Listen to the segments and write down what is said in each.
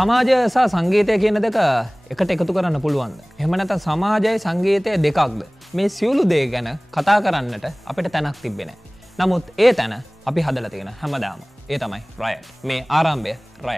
සමාජය සහ සංගීතය කියන දෙක එකට එකතු කරන්න පුළුවන්ද. එහම නැත සමාජය සංගීතය දෙකක්ද. මේ සියලු දේ ගැන කතා කරන්නට අපිට තැනක් තිබෙන. නමුත් ඒ තැන අපි හදල තියෙන හැමදාම ඒ තමයි රය මේ ආරම්භය රය.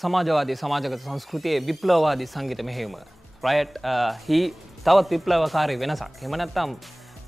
සමාජවාදී සමාජගත සංස්කෘතියේ විප්ලවාදී සංගීත මෙහෙම. රයට් හි තවත් විප්ලවකාරය වෙනසක් හෙමනැත්තම්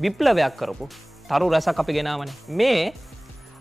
විප්ලවයක් කරපු තරු රැසක් අපි ගෙනාවන මේ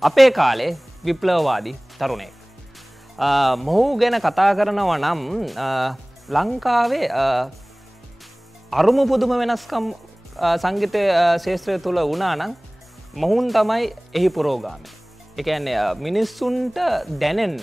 අපේ කාලේ විප්ලවවාදී තරුණෙක්. මොහු ගැන කතා කරනවා නම් ලංකාවේ අරුම පුදුම වෙනස්කම් සංගිතය ශේත්‍රය තුළ වනානං මොහුන් තමයි එහි පුරෝගාමය. එකන්නේ මිනිස්සුන්ට දැනෙන්න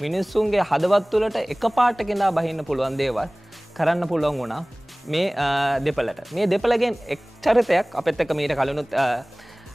මිනිස්සුන්ගේ හදවත් තුළට එක පාට කෙනා බහින්න පුළුවන් දේවල් කරන්න පුළුවන් වුණා මේ දෙපලට මේ දෙපලගෙන් එක්චරිතයක් අපත් එක මීට කලනුත්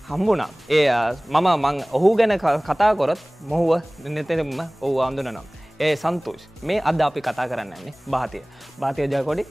හම්බුණා. ඒ මම මං ඔහු ගැන කතා කොරත් මොහුව නිතෙම ඔහු අන්දුනනම් ඒ සන්තෝෂ්. මේ අද අපි කතා කරන්නන්නේ භාතිය භාතිය ජයකොඩි.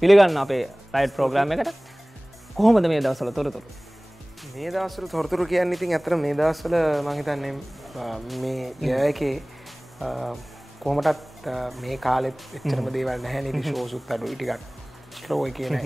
පිළිගන්න අපේ රයිට් ප්‍රෝග්‍රාම් එකට. කොහොමද මේ දවසල තොරතුරු? මේ දවසල තොරතුරු කියන්න ඉතින් ඇතර මේ දවස්සල මහිතන්නේ මේ යයකේ කොහමටත් මේ කාලෙත් එච්චරම දේවල් නැහැ නිති ශෝසුත් අඩු ඉටිකක් ශ්‍රෝය කියන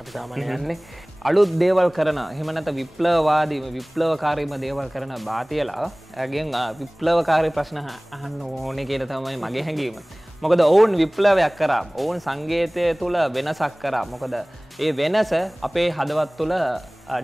අපි සාමානය යන්නේ අලුත් දේවල් කරන හෙමනත විප්ලවාදීම විප්ලවකාරීම දේවල් කරන භාතියලා ඇගෙන් විප්ලවකාරය ප්‍රශ්න අහන්න ඕන කියල තමයි මගේ හැඟීම. මොකද ඔවුන් විප්ලවයක් කරා ඔවුන් සංගේතය තුළ වෙනසක් කරා. මොකද ඒ වෙනස අපේ හදවත් තුළ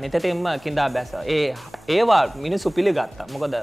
නිතතෙන්ම කින්දා බැස. ඒ ඒවා මිනිස්සු පිළිගත්තා. මොකද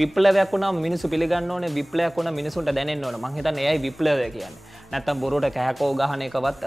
විප්ලවයක් වුණ මිනිසු පිළිගන්න ඕන විප්ලයක් වුණ මිනිසුන්ට දැනෙන් ඕන. මහිතන ඒයි විප්ලවය කියන්න. නැත්තම් බොරුට කෑකෝ ගහන එකවත්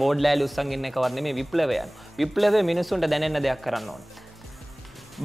බෝඩ් ලෑල් උත්සන් ඉන්න එකවන්නේ මේ විප්ලවයන්. විප්ලවය මිනිසුන්ට දැනෙන්න දෙයක් කරන්න ඕන.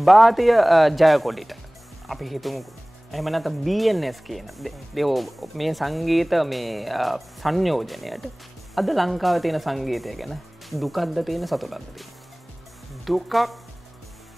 භාතිය ජයකොඩිට අපි හිතුමුකු. එමනත BNS කියන දෙවෝ මේ සංගීත මේ සංයෝජනයට අද ලංකාව තියෙන සංගීතය ගැන දුකද්ද තියෙන සතුටක්ද තියෙන දුකක්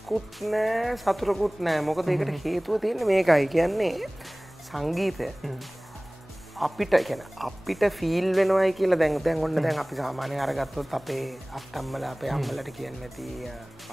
කුත් නෑ සතුරකුත් නෑ. මොකද ඒකට හේතුව තියෙන මේකයි. කියන්නේ සංගීතය අපිට ගැන අපිට ෆිල් වෙනවයි කියලා දැන් දැන් ඔන්න දැන් අපි සාමානය අරගත්තොත් අපේ අත්තම්මල අපේ අම්මලට කියන්න ඇති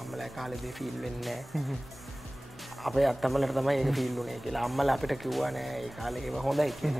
අම්මල කාලෙදේ ෆිල් වෙන්න අපේ අත්තමලට තමයි ඒ ෆිල්ලුනේ කියලා. අම්මල අපිට කිව්වනෑ ඒ කාලේ ඒව හොඳයි කිය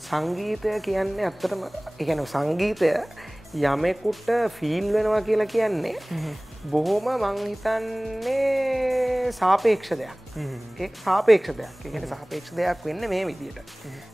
සංගීතය කියන්නේ ඇත්තටම එකන සංගීතය යමෙකුට ෆිල් වෙනවා කියලා කියන්නේ බොහෝම මංහිතන්නේ සාපේක්ෂ දෙයක්. ඒ සාපේක්ෂ දෙයක්. එකට සාපේක්ෂ දෙයක් වෙන්න මේ විදිට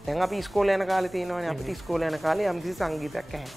දැන් අපි ස්කෝල යන කාල තියෙනවන අපිට ස්කෝල යන කාලේ යම්කිසි සංගීතයක් ඇහ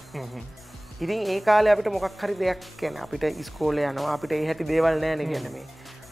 ඉතින් ඒ කාලේ අපිට මොකක් හරි දෙයක් ගැන අපිට ස්කෝල යනවා අපිට ඒ හැටි දේවල් නෑන ගැන මේ.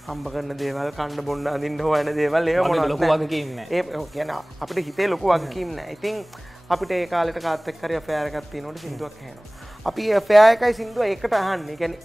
හම්බ කරන දේවල් කණ්ඩ බොන්ඩ අදින්න හොයන දේවල් ඒ මොන ලොකු වගකීම ඒ කියන අපිට හිතේ ලොකු වගකීම් නෑ ඉතින් අපිට ඒ කාලට කාත්තක් කරය ෆෑරකත්ති නොට සිින්දුවක් හැනවා අපි ෆෑයකයි සිින්දුව එකට අහන්න. ගැන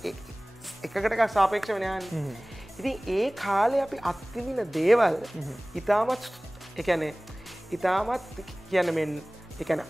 එකකටක් සාපේක්ෂ වෙනයන් ඉතින් ඒ කාලේ අපි අත්තිමින දේවල් ඉතාමත් එකනේ ඉතාමත් කියන මෙන් එකන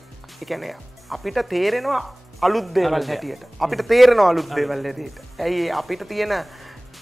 එකන අපිට තේරෙනවා අලුත් දේවල් හැටියට. අපිට තේරෙන අලුත් දේවල් හැටියට. ඇයි අපිට තියෙන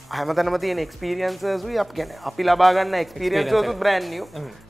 හැමතනම තියෙන එක්ස්පිරියන්සසුයි අප ගැන. අපි ලබාගන්න එක්ස්පිරියන්සසු බ්‍රන්්නිය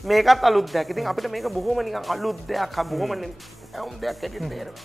මේකත් අලුත්දයක් ඉතින් අපිට මේක බොහොම නිකන් අලුත් දෙයක්. බොහොම ඇවුම් දෙයක් ඇට තේරවා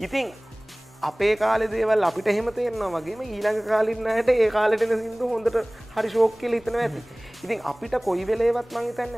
ඉතින් අපේ කාලෙ දේවල් අපිට එහෙම තේරනවා වගේම ඊළඟ කාලින්නයට ඒ කාලටන සිින්දු හොඳට හරි ශෝක් කියල හිතන ඇති. ඉතින් අපිට කොයි වෙලේවත් මංහිතන්න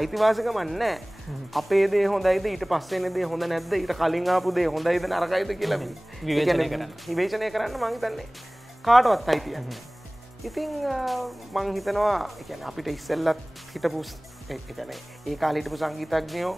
අයිතිවාසක මන්න අපේ දේ හොඳයිද? ඊට පස්සෙන දේ හොඳ නැද්ද? ඊට කලින් ආපු දේ හොඳයිද? නරකයිද කියලා විවේචනය කරන්න. මංහිතන්නේ කාටවත් අයිතියන්න ඉතිං මංහිතනවා එකන අපිට ඉස්සෙල්ලත් හිටපුස් එකන ඒ කාලිටපු සංගීතඥයෝ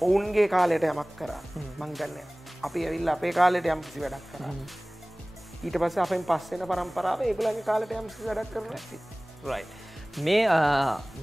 ඔවුන්ගේ කාලයට යමක් කරා. මංගන්න අපි ඇවිල්ල අපේ කාලෙට යම් කිසි වැඩක් කර. ඊට පස්ස අපෙන් පස්සෙන පරම්පරාව ඒගුලගේ කාලට යම්සි වැඩක් කරන ඇති රයි මේ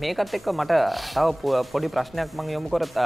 මේකත් එක්ක මට තව පොඩි ප්‍රශ්නයක් මං යොමු කොරත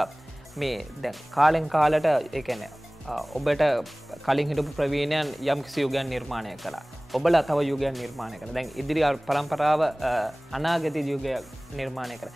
මේ දැන් කාලෙන් කාලට එකන ඔබට කලින් හිටපු ප්‍රවීණයන් යම් කිසි යුගයන් නිර්මාණය කලා ඔබල තව යුගයන් නිර්මාණය කළ. දැන් ඉදිරි පරම්පරාව අනාගති යුගයක් නිර්මාණය කර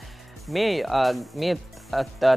මේ මේ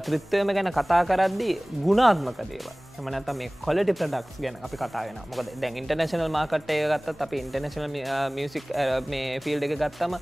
ත්‍රිත්වයම ගැන කතා කරද්දී ගුණාත්මක දේව එමනත මේ කොලටි ප්‍රඩක්ස් ගැන අපි කතාගෙන මොකද දැන් ඉන්ටර්නශනල් මාකට්ටය ගත්ත අප ඉන්ටර්නශනල් මියසික් මේ ෆිල්ඩ එක ගත්තම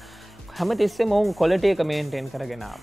හැම තිස්සේ මොවුන් කොලට එක මේන්ටෙන් කරගෙනාව.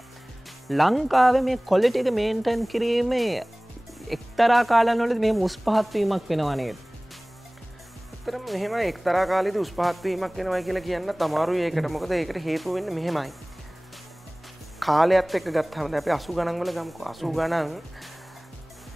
ලංකාව මේ කොලට එක මේන්ටන් කිරීමේ එක්තරා කාලනොලද මේ මුස් පහත්වීමක් වෙනවනේද. ඇතරම මෙහෙම එක්තරා කාලෙද උස්පහත්වීමක් වෙනවයි කියලා කියන්න තමාරු ඒකට මොකද ඒකට හේතුවෙන්න මෙහෙමයි. කාලයක්ත් එක ගත්හම අප අසු ගණන්වල ගමකු අසු ගණන්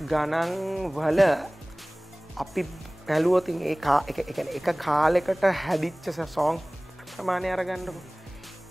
ගණන් වල අපි පැලුවතින් ඒ එක කාලෙකට හැදිච්ච සෝං ප්‍රමාණය අරගන්නකු.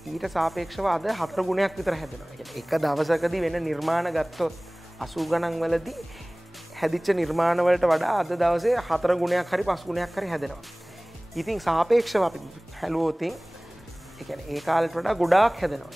ඊට සාපේක්ෂව අද හතර ගුණයක් විතර හැදෙනවා. එක දවසකදී වෙන නිර්මාණ ගත්තොත් අසූ ගණන් වලදී හැදිච්ච නිර්මාණවලට වඩා අද දවසේ හතර ගුණයක් හරි පස් ගුණයක් හරි හැදෙනවා. ඉතින් සාපේක්ෂව අපි හැලුවෝතින් එකන ඒ කාලට වඩා ගොඩාක් හැදෙනවා.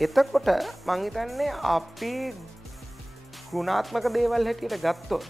එතකොට මංහිතන්නේ අපි ගුණාත්මක දේවල් හැටියට ගත්තොත්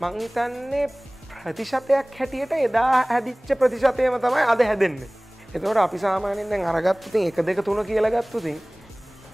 මංහිතන්නේ ප්‍රතිශතයක් හැටියට එදා හැදිච්ච ප්‍රතිශතයම තමයි අද හැදෙන්නේ. එතවට අපි සාමානෙන් දැන් අරගත්තුතින් එක දෙක තුන කියලා ගත්තුතින්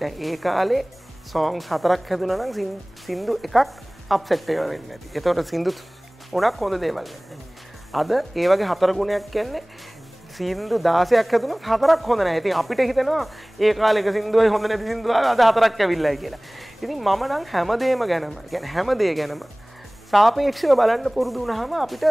ඒ කාලේ සෝං හතරක් හැදුනනම් සින්දු එකක් අප්සෙට්ටය වෙන්න ඇති එතවට සිින්දු උනක් හොඳ දේවල් අද ඒවගේ හතර ගුණයක් කියන්නේ සින්දු දාසයක් ඇතුන හතරක් හොඳ ඇති අපිට හිතනවා ඒ කාලෙක සිින්දුව හොඳ නැති සිින්දුව අද හතරක් ඇවිල්ලයි කියලා. ඉතින් මම නම් හැමදේම ගැනම ගැන හැමදේ ගැනම සාපේක්ෂව බලන්න පුරුදු වුණහම අපිට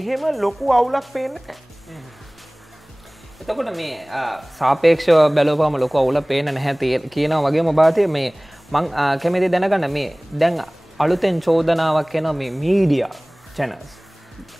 එහෙම ලොකු අවුලක් පේන්න එතකොට මේ සාපේක්ෂව බැලෝපාම ලොක අවුල පේන නැහැ කියනව වගේ මොබාතය මේ මං කැමති දැනගන්න? මේ දැන් අලුතෙන් චෝදනාවක් එන මේ මීඩිය චැනස්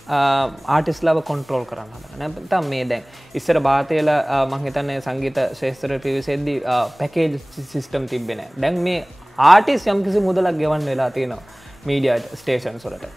ආටිස්ලාව කොන්ට්‍රෝල් කරන්න හදන නැතම් මේ දැන් ඉස්සර භාතයල මංහිතන්නේ සංගීත ශේස්තර පිවිසෙද්දි පැකේජ් සිිස්ටම් තිබෙන දැන් මේ ආටිස් යම්කිසි මුදලක් ගෙවන්න වෙලා තියෙනවා මීඩිය ස්ටේෂන් සොලට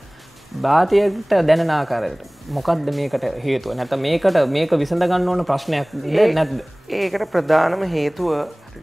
භාතයට දැනනාකාරයට මොකක්ද මේකට හේතුව? නැත මේකට මේක විසඳගන්න ඕන ප්‍රශ්නයක් නැද්ද? ඒකට ප්‍රධානම හේතුව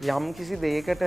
යම් කිසි දේකට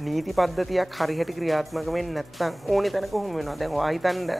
නීති පද්ධතියක් හරිහට ක්‍රියාත්මකමෙන් නැත්තං ඕනි තැනක හොම වෙනවා. දැන් වාහිතන්ඩ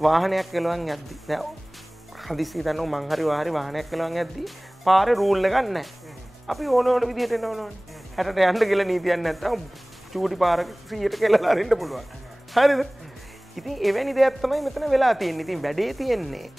වාහනයක් කෙලවන් ඇද්දි හදිසි තන්න මංහරි වාරි වාහනයක් කෙලවන් ඇද්දී පාර රූල්ල ගන්න අපි ඕනෝට විදිහට නොනොන් හැට යන්ට කියල නීතියන්න ඇත්තම් චූටි පාරක සියට කෙලලාරන්න පුළුවන්. හරිද? ඉතින් එවැනි දෙයක්ත්තමයි මෙතන වෙලා තියෙන් ඉතින් වැඩේ තියෙන්නේ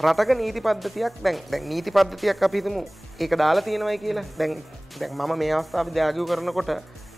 රටක නීති පද්ධතියක්. දැන් දැන් නීති පද්ධතියක් අපිතුමු ඒක දාලා තියෙනවයි කියලා. දැන් දැන් මම මේ අවස්ථාව ජාගව කරනකොට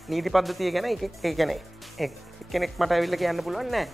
නීති පද්ධතිය ගැන එක ගැන කෙනෙක් මට ඇවිල්ල කියන්න පුළුවන් නෑ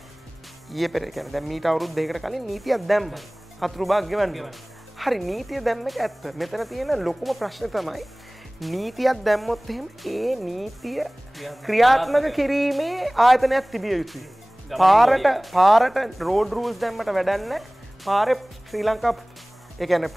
ඒ පෙර කැන දැ මීට අවුරුද් දෙකට කලින් නීතියක් දැම්ම හතුරු භාග්‍යවන්ගව හරි නීතිය දැම්ම ඇත්ත. මෙතන තියෙන ලොකුම ප්‍රශ්න තමයි නීතියක් දැම්මොත් එහෙම ඒ නීතිය ක්‍රියාත්මක කිරීමේ ආයතනයක් තිබිය යුතුයි. පාරට පාරට රෝඩ රූස් දැම්මට වැඩන්න පාර ශ්‍රී ලංකා එකන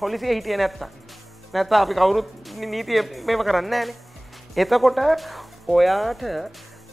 පොලිසිය හිටිය නැත්තා නැත්ත අපි කවුරුත් නීතිය මෙම කරන්න ෑන එතකොට ඔයාට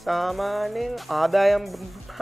සාමාන්‍යයෙන් ආදායම්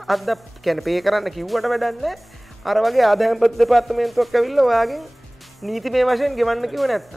අද කැන පේ කරන්න කිව්වට වැඩන්න අර වගේ ආදායම්පත් දෙපත්තමේන්තුවක් ඇවිල්ල ඔයාගෙන් නීති මේ වශයෙන් ගෙවන්න කිව නැත්ත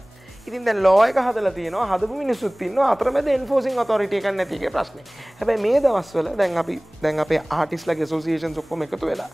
ඉතින් දැන් ලෝයක හදල තියෙන හදපු මිනිස්සුත් තින්න අතරමද එන්ෆෝසින් අතොරිටිය එක නැතික ප්‍රශ්න. හැබැයි මේ දවස්වල දැන් අපි දැන් අපේ ආටිස්ලගේ සෝසිේෂන් ඔක්කොම එකතු වෙලා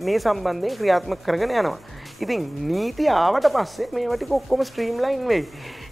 මේ සම්බන්ධයෙන් ක්‍රියාත්මක කරගෙන යනවා. ඉතින් නීති ආවට පස්සේ මේවට කොක්කොම ස්ට්‍රීම්ලයින් වෙයි.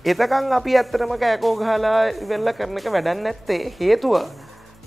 එතකං අපි ඇත්තරම කෑකෝ ගහලා වෙල්ල කරන එක වැඩන්න ඇත්තේ හේතුව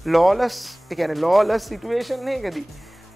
ලෝලස් එකන ලෝලස් සිටුවේෂන් එකදී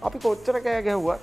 අපි කොච්චර කෑ ගැහ්වත්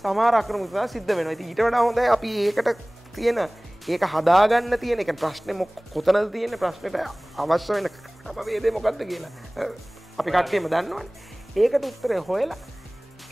සමාරක්‍රමතා සිද්ධ වෙන ඊට වඩා හොඳ අපි ඒකට තියෙන ඒක හදාගන්න තියෙන එක ප්‍රශ්නය මොක් කොතනද තියෙන ප්‍රශ්නයට අවශ්‍ය වෙන වේදේ මොකක්ද කියලා අපි කට්ටියම දන්නවන්. ඒකට උත්තරය හොයලා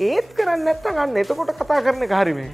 ඒත් කරන්න ඇත්ත ගන්න එතකොට කතා කරන කාරිමේ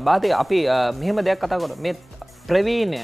බාතය අපි මෙහෙම දෙයක් කතාකොට මේ ප්‍රවීණය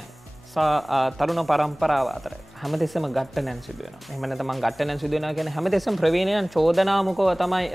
තරුණ පරම්පරාව අතර. හැමතිස්සම ගට නැන් සිදුවන එමනතම ගට නැන් සිදුවන කියෙන හැමතිස්සම් ප්‍රවීණයන් චෝදනාමකව තමයි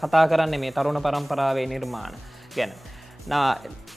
කතා කරන්න මේ තරුණ පරම්පරාවේ නිර්මාණ ගැන.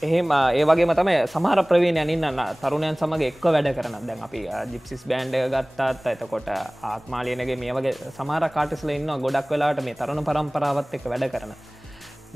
එහෙම ඒවගේ තම සමහර ප්‍රවීණ යනින්න තරුණයන් සමඟ එක්ක වැඩ කරන දැන් අපි ජිප්සිස් බෑන්ඩ ගත්තාත් එතකොට ආත්මාලයනගේ මේ වගේ සමහර කාටිස්ල ඉන්න ගොඩක් වෙලාට මේ තරුණ පරම්පරාවත් එක වැඩ කරන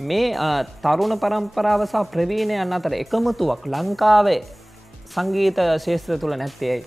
මේ තරුණ පරම්පරාවසා ප්‍රවීණයන් අතර එකමුතුවක් ලංකාවේ සංගීත ශේත්‍ර තුළ නැත්තේයි.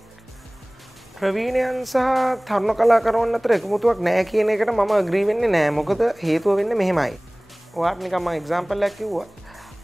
ප්‍රවීණයන් සහ තරුණ කලාකරුවන් අතර එකමුතුවක් නෑ කියන එකට මම ග්‍රීවෙන්නේ නෑ මොකද හේතුව වෙන්න මෙහෙමයි. ඔයාට නිකම එක්සාම්පල්ලක් කිව්වා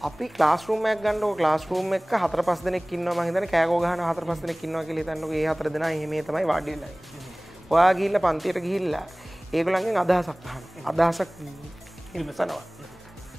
අපි ලාස්රූමයක් ගන්නඩ ලාස්රූම එක හතර පස් දෙනෙක් ඉන්න මහිතන කෑගෝ ගහන හතර පස් දෙනෙක් ඉන්නවා කියලා තන්නක ඒ හතර දෙනා එහෙම තමයි වාඩිල්ලයි. ඔයා ගිල්ල පන්තියට ගිහිල්ලා ඒගොලන්ගෙන් අදහසක් අහන අදහසක් ඉල්මසනවා.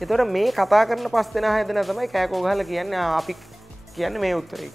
එතොට මේ කතා කරන පස් දෙෙන හැදන තමයි කෑකෝ ගහල කියන්න අපි කියන්න මේ උත්තරේ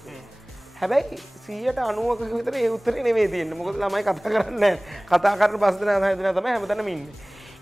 හැබැයි සීයට අනුවක විතර ඒ උත්තර නෙවේ තියන්න. මොකද ළමයි කතා කරන්න කතා කරන පස්සන හදන තම හැමතනම ඉන්න.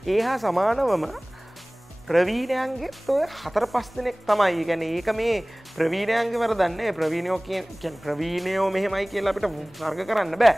ඒහා සමානවම ප්‍රවීණයන්ගේ ඔය හතර පස් දෙනෙක් තමයි. ගැන ඒක මේ ප්‍රවීණයන්ගේ වර දන්නේ ප්‍රවීණයෝ කිය ප්‍රවීණයෝ මෙහෙමයි කියලා අපිට වර්ග කරන්න බෑ.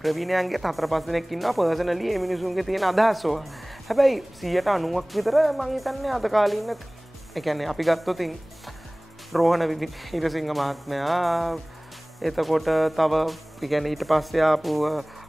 ප්‍රවීණයන්ගේ තතර පස් දෙනෙක් ඉන්නවා. පර්සනලි මිනිසුන්ගේ තියෙන අදහස්සෝ හැබැයි සියට අනුවක් විතර මංහිතන්නේ අද කාලීන්න එකන්නේ අපි ගත්තොතින් රෝහණ ඉරසිංහ මහත්මයා. එතකොට තව පිගැන ඊට පස්සයාපු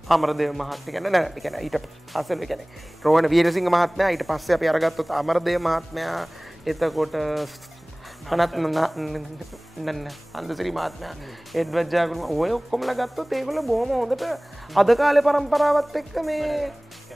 අමරදය මහත්ය ගැන නෑ එකැන ඊට අසල ගැන රෝහණ වීරසිංහ මහත්මයා ඊට පස්සේ අපි අරගත්තොත් අමරදය මහත්මයා. එතකොට අනත් නන්න අන්දසිරි මාත්මයා එඩ්වජ්ජාකුම ඔය ඔක්කොමල ගත්තොත් ඒගොල බොහම හොඳට අද කාලෙ පරම්පරාවත් එක්ක මේ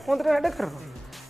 හොඳට වැඩ කරනවා.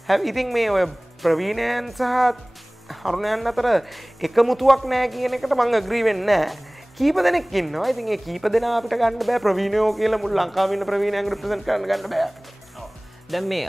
හැ ඉතින් මේ ඔය ප්‍රවීණයන් සහ හරුණයන් අතර එකමුතුවක් නෑ කියන එකට මං අග්‍රී වෙන්න කීප දෙනෙක් ඉන්නවා. ඉතින් කීප දෙෙන අපිට ගන්න බෑ. ප්‍රවීණයෝ කියල මුල් ලංකාවන්න ප්‍රවීණයන්ට ප්‍රසන් කරන්න ගන්න බෑ. දැන් මේ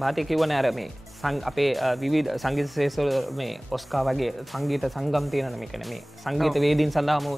භාතය කිව්වන ඇර මේ සං අපේ විවිධ සංගීත ශේෂල මේ ඔස්කා වගේ සංගීත සංගම් තියෙනන මේකන. මේ සංගීත වේදීන් සඳහාම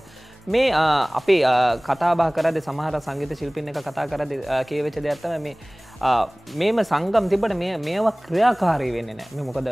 මේ අපේ කතාබා කරද සමහර සංගීත ශිල්පින් එක කතා කරද කියවෙච්ච දෙයක්ත්තම මේ මේම සංගම් තිබට මේ මේවා ක්‍රියාකාරී වෙන්න නෑ. මේ මොකද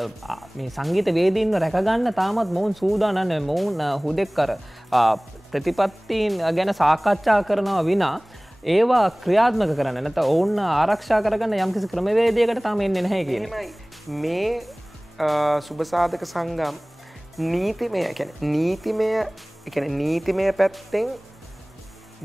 මේ සංගීත වේදීන්ව රැකගන්න තාමත් මොවුන් සූදානන්න මොවුන් හුදෙක් කර ප්‍රතිපත්තීන් ගැන සාකච්ඡා කරනවා විනා ඒවා ක්‍රියාත්මක කරන්න. නැත ඔවුන්න ආරක්ෂා කරගන්න යම්කිසි ක්‍රමවේදයකට තම එන්න නැහැ කියන මේ සුභසාධක සංගම් නීතිමය එකැන නීතිමය එකන නීතිමය පැත්තෙන්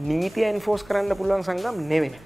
නීතිය එන්ෆෝස් කරන්න පුළුවන් සංගම් නෙවෙන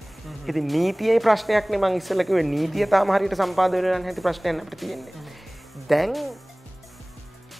ඉති නීතියයි ප්‍රශ්නයක් නෙම ඉස්සලකිව නීතිය තාමහරිට සම්පාදවරයන් ඇති ප්‍රශ්නයන් තියෙන්නේ. දැන්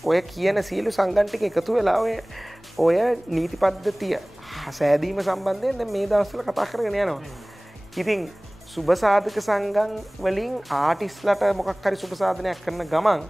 ඔය කියන සියලු සංගන්ටික එකතු වෙලා ඔය ඔය නීති පද්ධතිය සෑදීම සම්බන්ධයෙන් මේ දවස්සල කතා කරගෙන යනවා. ඉතින් සුභසාධක සංගන් වලින් ආටිස්ලට මොකක් හරි සුභසාධනයක් කරන ගමන්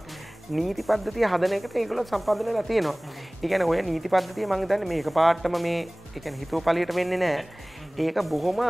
නීති පද්ධතිය හදන එකට ඒගොල සම්පාදනය ලතියනවා එකන ඔය නීති පද්ධතිය මං දන්න මේක පාට්ටම මේ එක හිතුව පලියට වෙන්නේ නෑ. ඒක බොහොම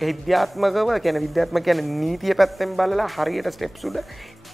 විද්‍යාත්මකව කැන විද්‍යාත්ම කියන නීතිය පැත්තෙන් බලලා හරියට ස්ටෙප්සුඩ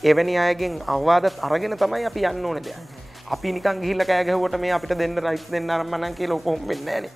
එවැනි අයගෙන් අවවාදත් අරගෙන තමයි අපි යන්න ඕන දෙයක්. අපි නිකන් ගිහිල්ල කෑගහුවට මේ අපිට දෙන්න රයිස් දෙන්න අරම්මනන් කිය ලොකොහොම වෙන්නෑන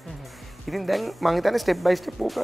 ඉතින් දැන් මංහිතන ස්ටෙප් බයි ස්ටප් පෝක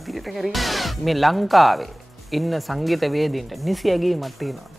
ඉදිරියට හැරී මේ ලංකාවේ ඉන්න සංගීත වේදීන්ට නිසි ඇගේ මත්තිනවාද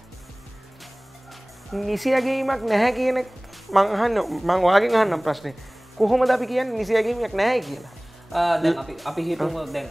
නිසියගීමක් නැහැ කියන මංහන්න මං වාගෙන් අහන්නම් ප්‍රශ්නය කොහොමද අපි කියන්න නිසියගීමක් නැහැ කියලා? අපි හිතුම දැන්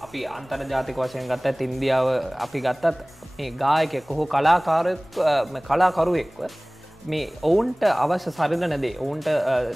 අපි අන්තර් ජාතික වශයෙන් ගත්තත් ඉන්දියාව අපි ගත්තත් මේ ගායක කොහෝ කලාකාරයක් කලාකරුවෙක්ව මේ ඔවුන්ට අවශ්‍ය සරිදනදේ ඔවුන්ට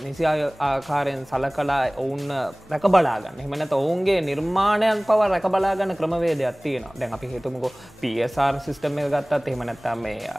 නිසි ආකාරයෙන් සල කලා ඔවුන් රැක බලාගන්න. එමනත ඔවුන්ගේ නිර්මාණයන් පව රැක බලාගන්න ක්‍රමවේදයක් තියෙනවා. දැන් අපි හිතුමකෝ පSR සිිස්ටම එක ගත්තත් එහෙමනැත්තා මේ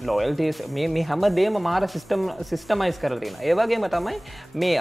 ලෝයල්ටස් මේ හැම දේම මාර සිිස්ටම් සිිස්ටමයිස් කරතින ඒවගේම තමයි මේ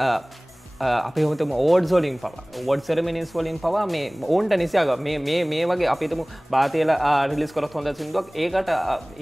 අපි හොතම ඕඩ් සොලින් පව ෝඩ් සෙරමිනිස් වලින් පවා මේ ඕන්ට නිසියාග මේ මේ වගේ අපිතම බාතයල රිලිස් කොරත් හොඳ සිින්දුවක් ඒකට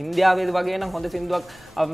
ඉන්දියාවේද වගේ නම් හොඳ සිින්දුවක්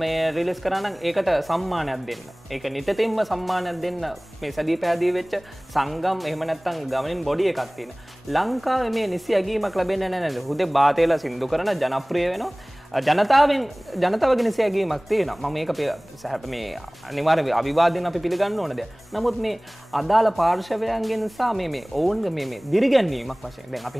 මේ රිලිස් කරන්න ඒකට සම්මානයක් දෙන්න. ඒක නිතතින්ම සම්මානයක් දෙන්න මේ සැදී පැදී වෙච්ච සංගම් එහමනැත්තන් ගමනින් බොඩි එකක්තින ලංකාව මේ නිසි ඇගීමක් ලබෙන නැනද හුද බාතයල සිින්දු කරන ජනප්‍රිය වෙනවා. ජනතාවෙන් ජනතාවගෙන සෑගේමක් තියෙන ම මේක සැහැප මේ අනිවාර අවිවාදයෙන් අපි පිළිගන්න ඕනද නමුත් මේ අදාළ පාර්ශවයන්ගෙන් සා මේ ඔවුන් මේ දිරිගැන්වීමක් වශයෙන්. දැන් අපි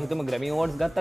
හිතුම ග්‍රමි ෝඩ් ගත්ත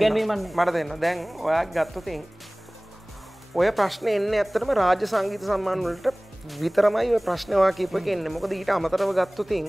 ගැනීම මට දෙන්න දැන් ඔයා ගත්තුතින් ඔය ප්‍රශ්න එන්න ඇත්තරම රාජ්‍ය සංගීත සම්මාන්වලට විතරමයි ප්‍රශ්නවා කීපක එන්න. මොකද ඊට අමතරව ගත්තුතින්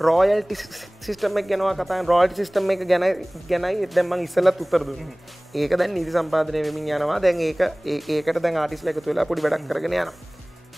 රෝයල්ටි සිිටම ගෙනවා කතා රෝල්ට සිිටම් එක ගැන ගැනයි දැම්මන් ඉස්සලත් උත්තර දුන්න. ඒක දැන් නිදි සම්පාදනය වෙමින් යනවා. දැන් ඒක ඒකට දැන් ආටිස් ලක තුලා පොඩි වැඩක් කරගෙන යන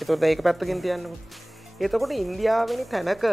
එතොට ඒක පැත්තකින් තියන්න එතකොට ඉන්දියාවනි තැනක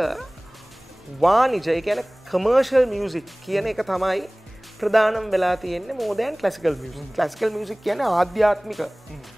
වානිජය කියන කමර්ශල් මියසික් කියන එක තමයි ප්‍රධානම් වෙලා තියෙන්නේ මෝදයන් කලසිකල් කලසිකල් මියසික් කියන ආධ්‍යාත්මික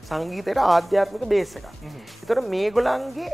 සංගීතයට ආධ්‍යාත්මික බේස එක එතොට මේගොලන්ගේ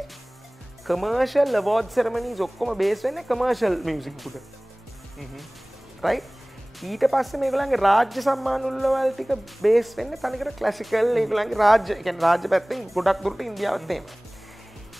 කමර්ශල් ලවෝඩ් සෙරමනී ඔක්කොම බේස් වෙන්න කමර්ශල් මියසික්කුට රයි ඊට පස්ස මේගලන්ගේ රාජ්‍ය සම්මාන උල්ලවල් ටික බේස් වෙන්න තනිකට කලසිකල් ඒගලන්ගේ රාජ්‍ය එක රාජ්‍ය පැත්තෙන් ගොඩක් දුරට ඉන්දියාවත්තේම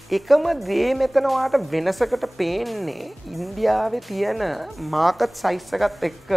එකම දේ මෙතනවාට වෙනසකට පේන්නේ ඉන්දියාවේ තියෙන මාකත් සයිස්සකත් එක්ක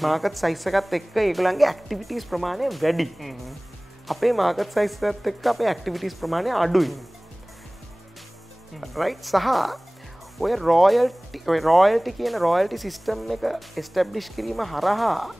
මාකත් සයිස්සකත් එක්ක ඒගලන්ගේ ඇක්ටිවිටස් ප්‍රමාණය වැඩි. අපේ මාකත් සයිස්සත් එක්ක අපේ ඇක්ටිවිටස් ප්‍රමාණය අඩුයි රයි් සහ ඔය රෝයල්ටි රෝයල්ටි කියන රෝයල්ටි සිිස්ටම් එක එස්ටබ්ලිෂ් කිරීම හරහා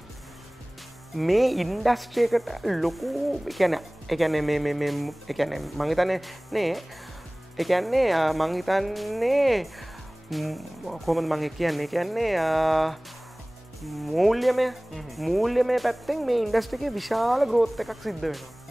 මේ ඉන්ඩස්ට්‍රේකට ලොකු එකැන එකැන එකැන මංහිතන නේ එකන්නේ මංහිතන්නේ කොමද මං කියන්නේ? කියන්නේ මූල්‍යමය මූල්‍යමය පැත්තෙන් මේ ඉන්ඩස්ට් එක විශාල ග්‍රෝත්ත එකක් සිද්ධ වෙනවා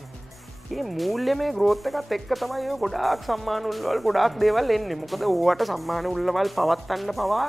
ඒ මූල්‍යමය ග්‍රෝත්තකත් එක්ක තමයි ගොඩාක් සම්මාන උල්වල් ගොඩාක් දේවල් එන්නේ. මොකද ඕවට සම්මාන උල්ලවල් පවත්වන්න පවා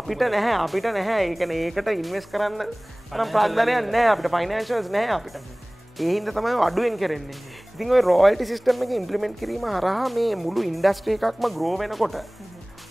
අපිට නැහැ අපිට නැහැ. ඒකන ඒකට ඉන්වස් කරන්න නම් ප්‍රාග්ධනයක් නෑ අපිට. ෆයිනන්ශස් නෑ අපිට. ඒහින්ද තමයි අඩුවෙන් කරන්නේ. ඉතින් රෝල්ට සිස්ටම එක ඉම්පලිමෙන්ට් කිරීම හරහා මේ මුළු ඉන්ඩස්ට්‍රේ එකක්ම ග්‍රෝවෙනකොට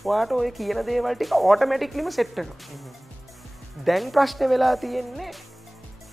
වාට ඔය කියන දේවල්ටික ඕටමැටික්ලිම සෙට්ටනවා දැන් ප්‍රශ්න වෙලා තියෙන්නේ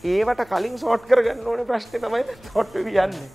ඒවට කලින් සෝට් කරගන්න ඕන ප්‍රශ්න තමයි සොට්ට යන්නේ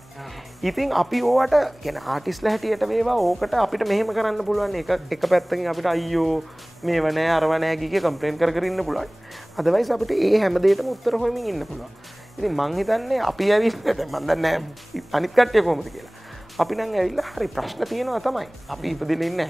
ඉතින් අපි ඕට ගෙන ආටිස්ල හැටියට වේවා ඕකට අපිට මෙහෙම කරන්න පුළුවන්. එක එක පැත්තකින් අපිට අයියෝ මේ වනෑ අරවනෑගේක කම්පලේන් කරන්න පුළුවන්. අදවයිස් අපිට ඒ හැමදේටම උත්තර හොමින් ඉන්න පුළුවන්. ඉති මංහිතන්නේ අපි ඇවිල්ට මන්දන්න අනිත්කට්ය කෝමති කියලා. අපි නං ඇවිල්ල හරි ප්‍රශ්න තියෙනවා තමයි. අපි ඉපදිලඉන්න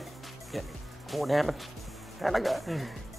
ඕනෑම තැනක.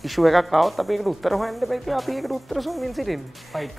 ඉශුව එකක් කවත් අපේකට උත්තර හොන්ට පැති අපඒකට උත්තර සුමින් සිටින්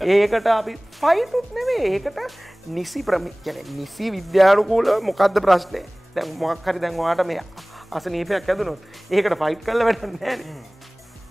ඒකට අපි ෆයිටුත් නෙවේ ඒකට නිසි ප්‍රමි කැන නිසි විද්‍යානුකූල මොකක්ද ප්‍රශ්නය දැන් මොක්හරි දැන්වාට මේ අසනීපයක් ඇදනොත් ඒකට ෆයිට් කල්ල වැටන්න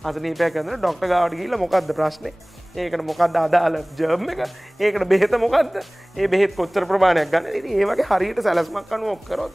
අසනීපයක් ඇදන ඩොක්ට ගාවට කියල මොකක්ද ප්‍රශ්නය ඒකට මොකක්ද අදාල ජර්ම එක? ඒකට බෙහෙත මොකක්ද ඒ බෙහෙත් කොච්චර ප්‍රමාණයක් ගන්න? ඒවගේ හරියට සැලස්මක් අනුව ඔක්කරොත්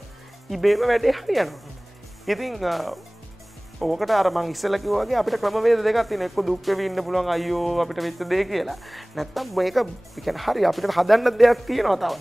ඉබේම වැඩේ හරියනවා. ඉතිං ඕකට අරමං ඉස්සලකිවගේ අපිට ක්‍රමවේද දෙකක් තින එක්ක දුක්ව ඉන්න පුළුවන් අයෝ අපිට වෙච්ච දේ කියලා. නැත්තම් මේක පිකැන හරි අපිට හදන්න දෙයක් තියෙනවා තව.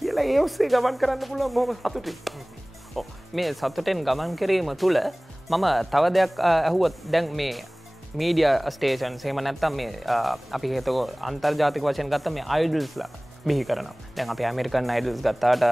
කියලා ඒ ඔස්සේ ගමන් කරන්න පුළුවන් මොහම සතුටි මේ සතුටෙන් ගමන් කිරීම තුළ මම තව දෙයක් ඇහුවත් දැන් මේ මීඩිය ස්ටේෂන් සේම නැත්තම් මේ අපි හතක අන්තර්ජාතික වශයෙන් ගත්ත මේ අයිඩල්ස්ලා බිහි කරන දැන් අප ඇමරිකන් අයිඩල්ස් ගත්තාට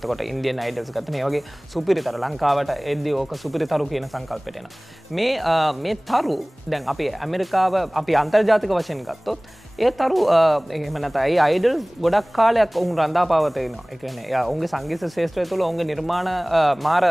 තකොට ඉන්දියන් අයිඩල්ස් ගත මේ වගේ සුපිරිතර ලංකාවට එද්දි ඕක සුපිරිතරු කියන සංකල්පටෙන මේ මේ තරු දැන් අපි ඇමරිකාව අපි අන්තර්ජාතික වශයෙන් ගත්තොත් ඒ තරු එහමනතයි අයිඩල් ගොඩක් කාලයක් ඔවුන් රඳා පවතයනවා එකන ඔුන්ගේ සංගිස ශේත්‍රය තුළ ඔුන්ගේ නිර්මාණ මාර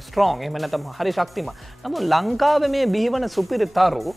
ස්ට්‍රෝන් එමනතම හරි ශක්තිම නමු ලංකාව මේ බිහිවන සුපිරි තරු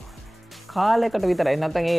කාලෙකට විතර එන්නතගේ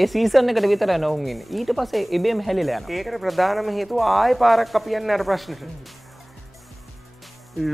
ඒ සීසන් එකට විතර නොවුන්ගින් ඊට පසේ එබේම හැලිලයන ඒකට ප්‍රධානම හේතු ආය පාරක් අපියන්න අර ප්‍රශ්නට.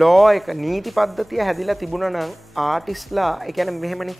ලෝ එක නීති පද්ධතිය හැදිලා තිබුණ නම් ආටිස්ලා එකැන මෙහෙමනි.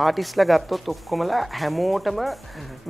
ආටිස්ල ගත්තොත් ඔක්කොමලා හැමෝටම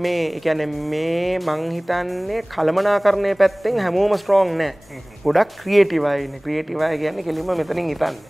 මේ එකැන මේ මංහිතන්නේ කළමනා කරණය පැත්තෙන් හැමෝම ස්ට්‍රෝං නෑ. ගොඩක් ක්‍රියටිවයින ක්‍රියටිවය ගැන්න කෙලිම මෙතනින් හිතන්න.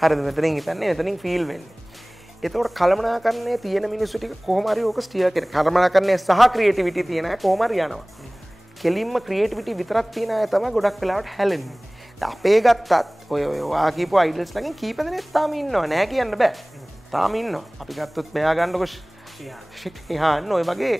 හරද? මෙතනින් හිතන්නේ එතනින් ෆිල් වෙන්නේ එතවට කළමනා කරන්නේ තියෙන මිනිස්සුටික කොහමරි ඕක ස්ටිය කෙන කරමනා කරන්නේ සහ ක්‍රියටිවිටි තියෙන කෝමර යනවා. කෙලින්ම ක්‍රියටිවිටි විතරත් තියෙන ඇතම ගොඩක් කලාවට හැලෙන්නේ. අපේ ගත්තත් ඔය වාකීප අයිඩල්ස් ලඟින් කීපදන තාම ඉන්නවා. නෑ කියන්න බෑ. තාම ඉන්න අපි ගත්තුත් මෙයා ගන්නකොෂ් හන්න ඔය වගේ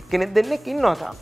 එක්කෙනෙත් දෙන්නෙක් ඉන්නවා තාම.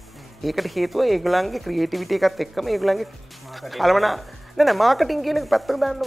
ඒකට හේතුව ඒගලන්ගේ ක්‍රියටිවිට එකත් එක්කම ඒගලන්ගේ කලමනා නැන මාකටින් කියන පැත්තක දන්න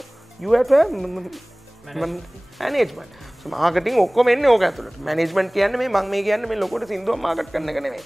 ඇනේජ්මට මාකටින් ඔක්කොම එන්න ඕක ඇතුළට. මැනේජ්මන්ට් කියන්න මේ මං මේ කියන්න මේ ලොකොට සිින්දුව මාකට් කරන කනෙවේ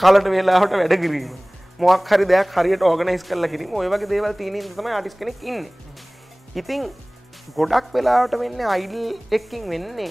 කලට වෙලාහට වැඩ කිරීම. මොක් හරි දෙයක් හරියට ඕගනයිස් කරල කිරීම. ඔය වගේ දේවල් තියන තම අටිස් කෙනෙක් ඉන්න. ඉතිං ගොඩක් වෙලාවට වෙන්න අයිඩල් එක්කින් වෙන්නේ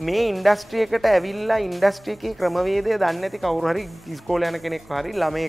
මේ ඉන්ඩස්ට්‍රියකට ඇවිල්ලා ඉන්ඩස්ට්‍රියකේ ක්‍රමවේදය දන්න ඇති කවුරහරි ගිස්කෝල යන කෙනෙක් හරි ළමය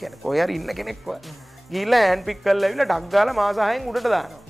කැන කොයර ඉන්න කෙනෙක්ව. ගිල්ල ඇන් පික් කල්ල විල ඩක්ගාල මාසාහයෙන් උඩට දානවා.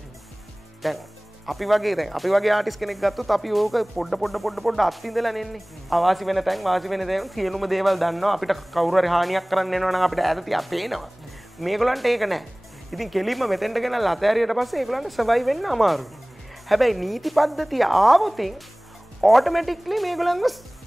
දැන් අපි වගේ අපි වගේ ආටිස් කෙනෙක් ගත්තු අපි ඕක පොඩ පොඩ පොඩ පොඩ අත්තිදල නෙන්නේ. අවාසි වෙන තැන් වාසි වෙන දැන් සියලුම දේවල් දන්න අපිට කවුර හානියක් කරන්න න අපිට ඇති අපේනවා මේගොලන්ට ඒක නෑ. ඉතින් කෙලිම මෙතැට ගෙන ලතෑරයට පස්සේ ඒගලන්ට සවයි වෙන්න අමාරු හැබැයි නීති පද්ධතිය ආවතින් ඕටමටික්ලි මේගොලන්ග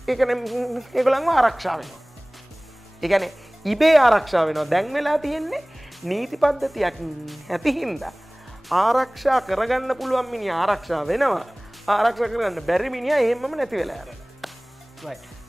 ඒගොලන්ව ආරක්ෂාවෙනවා එකන ඉබේ ආරක්ෂාවෙනවා දැන් වෙලා තියෙන්නේ නීති පද්ධතියක් ඇතිහින්දා ආරක්ෂා කරගන්න පුළුවන් මිනි ආරක්ෂා වෙනවා. ආරක්ෂ කරන්න බැරි මිනිිය එහෙමම නැති වෙලාර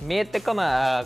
මේත් එකම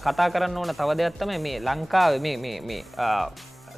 කතා කරන්න ඕන තව දෙයක්ත්තම මේ ලංකාව මේ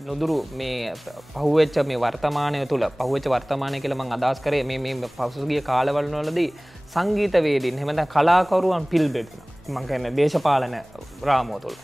නොදුරු මේ පහුවෙච්ච මේ වර්තමානය තුළ පහුවච වර්තමානය කියලම අදස් කරේ මේ පසුගේ කාලවලනොලදී සංගීත වේදින් හෙමද කලාකරුවන් පිල්බෙටන මංකන්න දේශපාලන රාමෝ තුළ.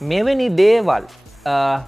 මෙවැනි දේවල්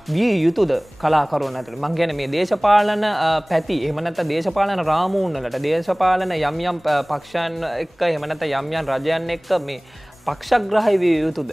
විය යුතුද කලාකරුවන් ඇතුළ මං ගැන මේ දේශපාලන පැති එමනත දේශපාලන රාමූන්නලට දේශපාලන යම් යම් පක්ෂන් එක්ක එමනත යම්යන් රජයන් එක්ක මේ පක්ෂග්‍රහයි විය යුතුද?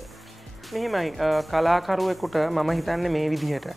මෙහෙමයි. අ, කලාකරුවෙකුට මම හිතන්න මේ විදිහට.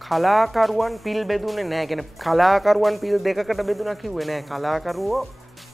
කලාකරුවන් පිල් බෙදුන නෑ. ගැන කලාකරුවන් පිල් දෙකට බෙදුන කිව්වේ නෑ. කලාකරුවෝ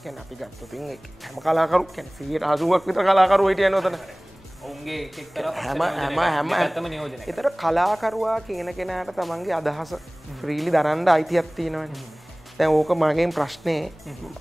ගැන අපි ගත්තුතින් හැම කලාකරු කැන සියට අසුවක් විත කලාකරු හිටිය නොතන ඔවුන්ගේ හැම හැම හැම නියෝජන එතට කලාකරුවා කියන කෙනාට තමන්ගේ අදහස ්‍රීලි දරන්ඩ අයිතියක් තියෙනවන තැ ඕක මගෙන් ප්‍රශ්නය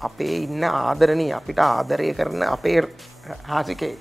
අපේ ඉන්න ආදරණී අපිට ආදරය කරන අපේ හාසිකේ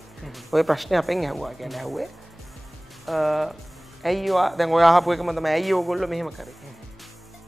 ඔය ප්‍රශ්නය අපෙන් ඇහ්වා ගැන ඇහුවේ. ඇයිවා දැන් ඔයාහපුයකම තම ඇයි ඕගොල්ල මෙහෙම කරේ?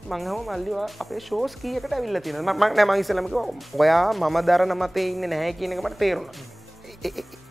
මංහම මල්ලිවා අපේ ෂෝස් කියකට ඇවිල්ල තින මක් නැම ඉසලමක ඔයා මම දරන මතේ ඉන්න නැහැ කියනකට තේරුණ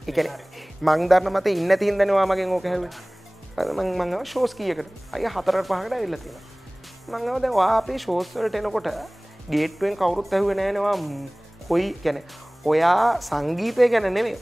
එකන මං දරන මත ඉන්න තින්දනවා මගෙන් ඕක හැව මං ෂෝස් කියකට අය හතර පහකට ඇවිල්ල තින මංව දැ වා අපේ ෂෝස්වලට එනකොට ගේට්ුවෙන් කවුරුත් ඇහුව නෑනවා කොයි ගැන ඔයා සංගීතය ගැන නෙවේ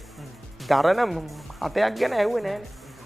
දරන අතයක් ගැන ඇහුව නෑන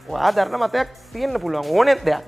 ඔයා දරන මතයක් තියෙන්න්න පුළුවන් ඕනෙත් දෙයක්.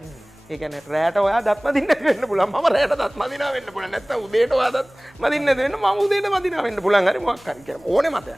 ඒකන රෑට ඔයා දත්ම දින්න වෙන්න පුලන් ම රෑට දත් මදින වෙන්න පුල නැත උදේට වාදත් මදින්න දෙන්න ම උදේට මදින වෙන්න පුලන් හරි මොක්කරක ඕන මතය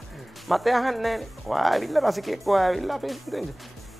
මතයහන්න වාවිල්ල රසිකෙක් වාවිල්ල අපේ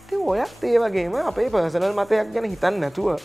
ති ඔයත් ඒ වගේම අපේ පර්සනල් මතයක් ගැන හිතන් නැතුව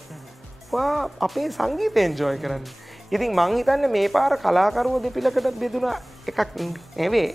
අපේ සංගීතයෙන් ජෝය කරන්න. ඉතින් මං හිතන්න මේ පාර කලාකරුව දෙපිලකට බෙදුන එකක් ඇවේ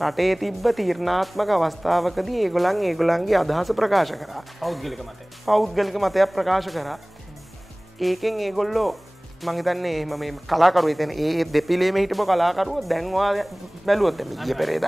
රටේ තිබ්බ තීරණාත්මක අවස්ථාවකදී ඒගොලන් ඒගොලන්ගේ අදහස ප්‍රකාශ කරා. පෞද්ගලික මත පෞද්ගලික මතයක් ප්‍රකාශ කරා. ඒකෙන් ඒගොල්ලෝ මංහිතන්නේ එම මේ කලාකරු එතන ඒ දෙපිලේම හිටප කලාකරුව දැන්වා බැලුවොත්ම ගිය පෙරේද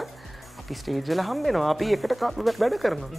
අපි ස්ටේජල හම්බෙනවා. අපි එකට වැඩ කරනවා.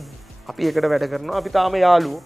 අපි එකට වැඩ කරනවා. අපි තාම යාලුව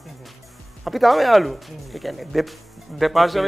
අපි තාම යාලු එකන්නේ දෙපාර්ශව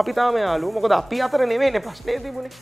අපි තාම යාලු මොකද අපි අතර නෙවෙයින ප්‍රශ්නය තිබුණේ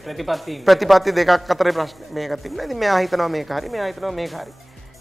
ප්‍රතිපත්ති ප්‍රතිපත්ති දෙකක් අතර ප්‍රශ්න මේක තිබන ති මේ හිතනවා මේ කාරි මේ හිතනවා මේ කාරි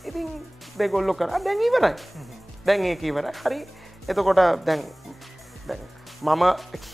ඉතින් දෙගොල්ලො කර. දැන් ඉවරයි. දැන් ඒක ඉවර හරි. එතකොට දැන් මම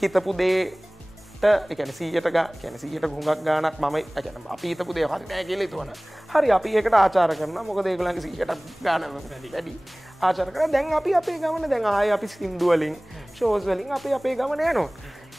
හිතපු දේට එකන සීයට ගැන සීයට හුඟක් ගානක් මම ඇැන අපි හිතපු දේ හරි නෑ කියල තුවන හරි අපි එකට ආචාර කරන මොක දේගලගේ සීයට ගාන වැඩි. ආචර කර. දැන් අපි අපේ ගමන දැන් ආය අපි සිින්දුවලින් ශෝස් වලින් අපි අපේ ගමන යනවා.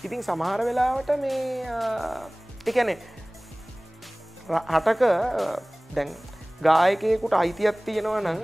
ඉතින් සමහර වෙලාවට මේ එකනේ හටක දැන් ගායකයකුට අයිතියක් තියෙනවා නම්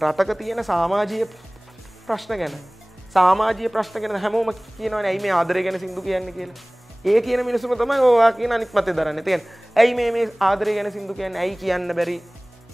රටක තියෙන සාමාජීය ප්‍රශ්න ගැන. සාමාජය ප්‍රශ්න ගැන හැමෝම කියනවන ඇයි මේ ආදරය ගැන සිදු කියන්න කියලා. ඒ කියන මිනිසුම තමයි ඕවා කියන අනික් මත දරන්න. තියෙන් ඇයි මේ මේ ආදරය ගැන සිදු කියන්න? ඇයි කියන්න බැරි?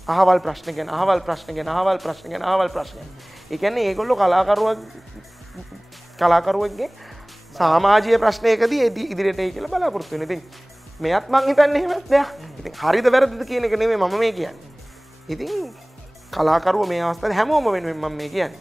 අහවල් ප්‍රශ්න ගැන අහවල් ප්‍රශ්න ගැන අහවල් ප්‍රශ්න ගැන අහවල් ප්‍රශ්න එකන්නේ ඒගොල්ලො කලාකරුවක් කලාකරුවක්ගේ සාමාජය ප්‍රශ්නයකදී එදී ඉදිරියට කියලා බලාපොරත්තු ඉතින් මෙයත් මං හිතන්න එහෙම දෙයක් ඉතින් හරිද වැරදිද කියන එක නෙමේ මම මේ කියන්නේ. ඉතින් කලාකරුව මේ අවස්ථාවේ හැමෝම වෙනුවෙන් මම මේ කියන්නේ.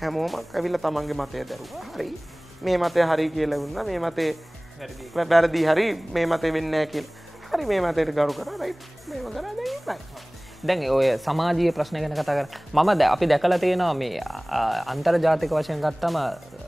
හැමෝම ඇවිල්ල තමන්ගේ මතය දරුවා. හරි. මේ මතය හරි කියලා වුන්න මේ මතේ වැරදි. හරි. මේ මතේ වෙන්න කියල්. හරි. මේ මතයට ගරු කර. රයි මේම කර. දැයි දැන් ඔය සමාජීය ප්‍රශ්න ගැන කතා කර. මම ද අපි දැකල තියෙනවා මේ අන්තර්ජාතික වශයෙන් ගත්තම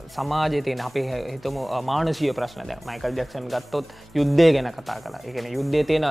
සමාජය තියෙන අපි හිතම මානසිය ප්‍රශ්න දැ මයිකල් ජක්ෂන් ගත්තොත් යුද්ධය ගැන කතා කලා එකන යුද්ධය තියෙන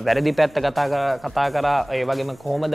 වැරදි පැත්ත කතා කතා කර ඒ වගේම කොහොමද